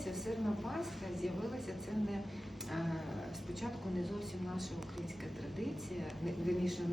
Сирна паста з'явилася це не спочатку не зовсім наша українська традиція, не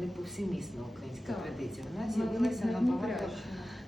не повсемісна українська Так. традиція. Вона з'явилася Не- не набагато,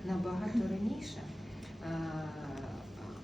набагато раніше, е,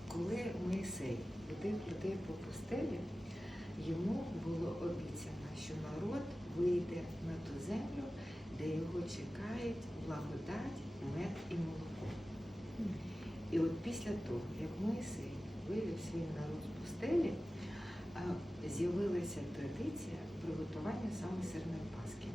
коли Моїсей ходив людей по пустелі, йому було обіцяно, що народ вийде на ту землю, де його чекають благодать, мед і молоко. І от після того, як Моїсей вивів свій народ з пустелі, з'явилася традиція приготування саме сирної паски.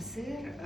Сир е,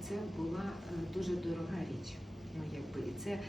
це була е, дуже дорога річ. Ну, якби, і це е,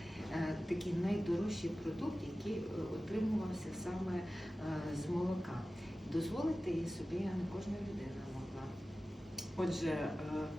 такий найдорожчий продукт, який отримувався саме з молока. Дозволити її собі не кожна людина. Отже, е,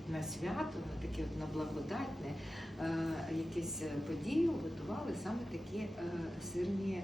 на свято, на таке на благодатне, е, якісь е, події готували саме такі сирні,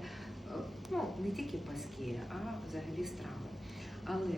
ну не тільки паски, а взагалі страви. Але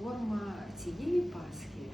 форма цієї пасхи,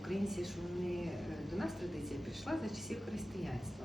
українці ж вони до нас традиція прийшла за часів християнства.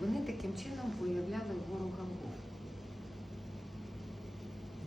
Вони таким чином уявляли гору Голгофу.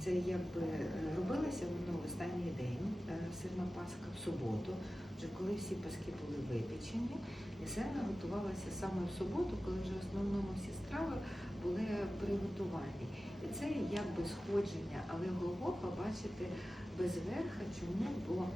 Це якби е, робилося воно в останній день, е, сирна паска в суботу, вже коли всі паски були випечені, і сирна готувалася саме в суботу, коли вже в основному всі страви були приготувані. І це якби сходження, але Голгофа, бачите, без верха. Чому? Бо е,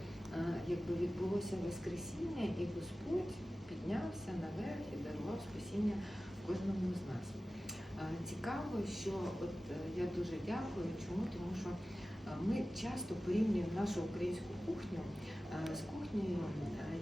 якби відбулося Воскресіння, і Господь піднявся наверх і дарував спасіння кожному з нас. Е, Цікаво, що от е, я дуже дякую. Чому? Тому що е, ми часто порівнюємо нашу українську кухню з кухнею,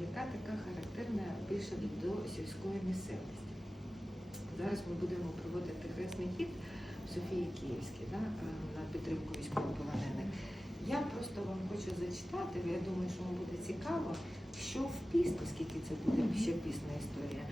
яка така характерна більше до сільської місцевості. Зараз ми будемо проводити хресний хід в Софії Київській да, на підтримку військовополонених. Я просто вам хочу зачитати, бо я думаю, що вам буде цікаво, що в піст, оскільки це буде ще пісна історія.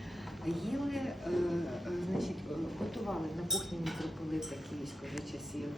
Їли, е, е, значить, е, готували на кухні митрополита Київського часів,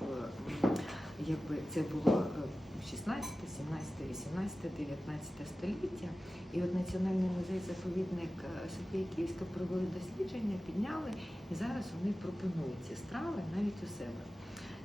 якби це було е, 16, 17, 18, 19 століття. І от Національний музей заповідник е, Софія Київська провели дослідження, підняли, і зараз вони пропонують ці страви навіть у себе.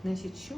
Значить, що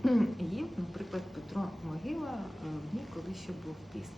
їв, наприклад, Петро Могила в дні, коли ще був піст.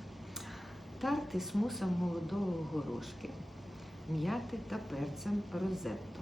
Тарти з мусом молодого горошки, м'яти та перцем розетто.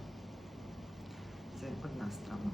Це одна страва.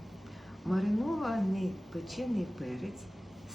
Маринований печений перець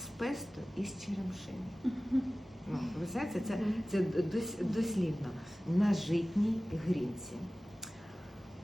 з песто і з черемшини. Ну, ви знаєте, це, це дос- дослівно на житній грінці.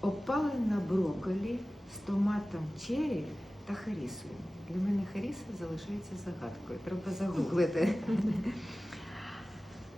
Опалена брокколі з томатом черрі та харісою. Для мене харіса залишається загадкою. Треба загуглити.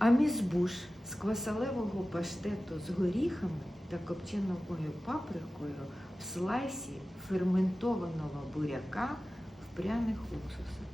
Амізбуш з квасалевого паштету з горіхами та копченовою паприкою в слайсі ферментованого буряка в пряних уксусах.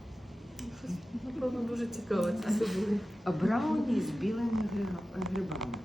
Щось, напевно, дуже цікаво це все буде. А брауні з білими грибами.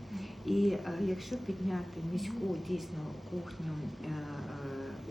І е, якщо підняти міську дійсно кухню е, е,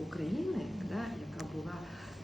України, да, яка була,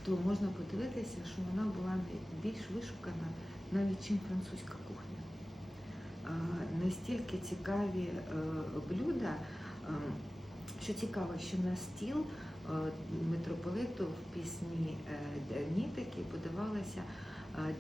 то можна подивитися, що вона була більш вишукана навіть чим французька кухня. Настільки цікаві е, блюда, е, що цікаво, що на стіл е, митрополиту в пісні дні такі подавалася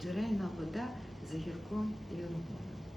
джерельна вода з гірком і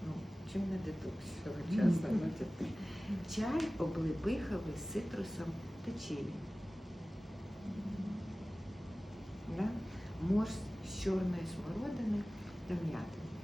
ну, чим не цього часу. Типу. Чай облепиховий з цитрусом та чилі. Да? Морс з чорної смородини та м'яти.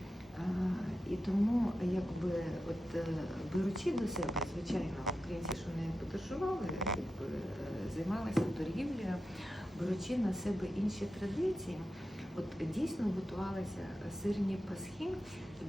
І тому, якби, от е, беручи до себе, звичайно, українці, що не подорожували, якби, займалися торгівлею, беручи на себе інші традиції, от дійсно готувалися сирні пасхи.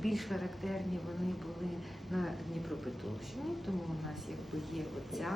Більш характерні вони були на Дніпропетровщині, тому у нас якби є оця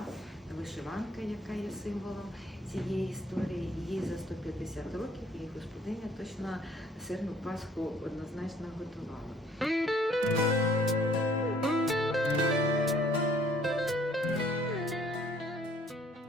вишиванка, яка є символом цієї історії. Її за 150 років її господиня точно сирну пасху однозначно готувала.